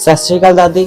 ਸਤਿ ਸ਼੍ਰੀ ਅਕਾਲ ਦਾਦੀ।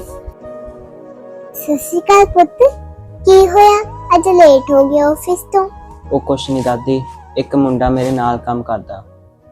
ਸਤਿ ਸ਼੍ਰੀ ਅਕਾਲ ਪੁੱਤ। ਕੀ ਹੋਇਆ? ਅੱਜ ਲੇਟ ਹੋ ਗਿਆ ਆਫਿਸ ਤੋਂ। ਉਹ ਕੁਛ ਨਹੀਂ ਦਾਦੀ ਇੱਕ ਮੁੰਡਾ ਮੇਰੇ ਨਾਲ ਕੰਮ ਕਰਦਾ।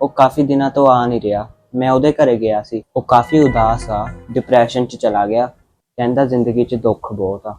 ਉਹ ਕਾਫੀ ਦਿਨਾਂ ਤੋਂ ਆ ਨਹੀਂ ਰਿਹਾ। ਮੈਂ ਉਹਦੇ ਘਰੇ ਗਿਆ ਸੀ। ਉਹ ਕਾਫੀ ਉਦਾਸ ਆ ਡਿਪਰੈਸ਼ਨ 'ਚ ਚਲਾ ਗਿਆ। ਕਹਿੰਦਾ ਜ਼ਿੰਦਗੀ 'ਚ ਦੁੱਖ ਬਹੁਤ ਆ।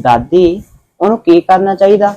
ਦਾਦੀ ਉਹਨੂੰ ਕੀ ਕਰਨਾ ਚਾਹੀਦਾ?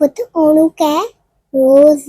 ਪੁੱਤ ਉਹਨੂੰ ਕਹਿ ਰੋਜ਼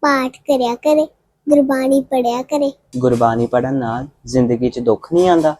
ਪਾਠ ਕਰਿਆ ਕਰੇ। ਗੁਰਬਾਣੀ ਪੜਿਆ ਕਰੇ। ਗੁਰਬਾਣੀ ਪੜਨ ਨਾਲ ਜ਼ਿੰਦਗੀ 'ਚ ਦੁੱਖ ਨਹੀਂ ਆਂਦਾ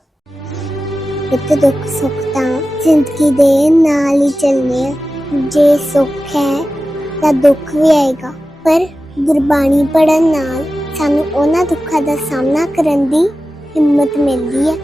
ਪੁੱਤ ਦੁੱਖ ਸੁੱਖ ਤਾਂ ਜ਼ਿੰਦਗੀ ਦੇ ਨਾਲ ਹੀ ਚੱਲਨੇ ਆ। ਜੇ ਸੁੱਖ ਹੈ ਤਾਂ ਦੁੱਖ ਵੀ ਆਏਗਾ। ਪਰ ਗੁਰਬਾਣੀ ਪੜਨ ਨਾਲ ਸਾਨੂੰ ਉਹਨਾਂ ਦੁੱਖਾਂ ਦਾ ਸਾਹਮਣਾ ਕਰਨ ਦੀ ਹਿੰਮਤ ਮਿਲਦੀ ਹੈ।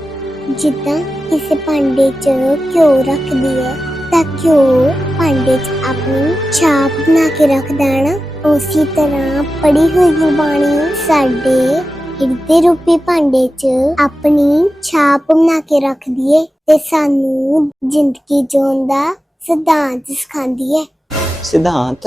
ਜਿੱਦਾਂ ਕਿਸੇ ਭਾਂਡੇ 'ਚ ਘਿਓ ਰੱਖਦੀ ਹੈ। ਘਿਓ ਭਾਂਡੇ 'ਚ ਆਪਣੀ ਛਾਪ ਬਣਾ ਕੇ ਰੱਖਦਾ ਨਾ ਉਸੇ ਤਰ੍ਹਾਂ ਪੜੀ ਹੋਈ ਗੁਰਬਾਣੀ ਸਾਡੇ ਹਿਰਦੇ ਰੂਪੀ ਭਾਂਡੇ 'ਚ ਆਪਣੀ ਛਾਪ ਬਣਾ ਕੇ ਰੱਖਦੀ ਏ ਤੇ ਸਾਨੂੰ ਜ਼ਿੰਦਗੀ ਜਿਉਣ ਦਾ ਸਿਧਾਂਤ ਸਿਖਾਉਂਦੀ ਏ ਸਿਧਾਂਤ?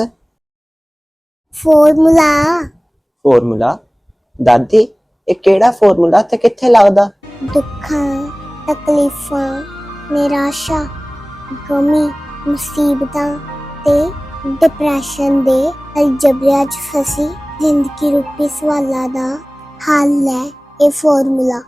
ਫਾਰਮੂਲਾ। ਫਾਰਮੂਲਾ? ਦਾਦੀ ਇਹ ਕਿਹੜਾ ਫਾਰਮੂਲਾ ਤੇ ਕਿੱਥੇ ਲੱਗਦਾ? ਦੁੱਖਾਂ ਤਕਲੀਫਾਂ ਨਿਰਾਸ਼ਾ ਗਮੀ ਮੁਸੀਬਤਾਂ ਤੇ ਡਿਪਰੈਸ਼ਨ ਦੇ ਅਲਜਬਰਿਆ 'ਚ ਫਸੀ ਜ਼ਿੰਦਗੀ ਰੂਪੀ ਸਵਾਲਾਂ ਦਾ ਹੱਲ ਹੈ ਇਹ ਫਾਰਮੂਲਾ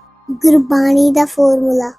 ਗੁਰਬਾਣੀ ਦਾ ਫਾਰਮੂਲਾ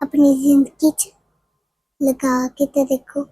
ਆਪਣੀ ਜ਼ਿੰਦਗੀ 'ਚ ਲਗਾ ਕੇ ਤੇ ਦੇਖੋ।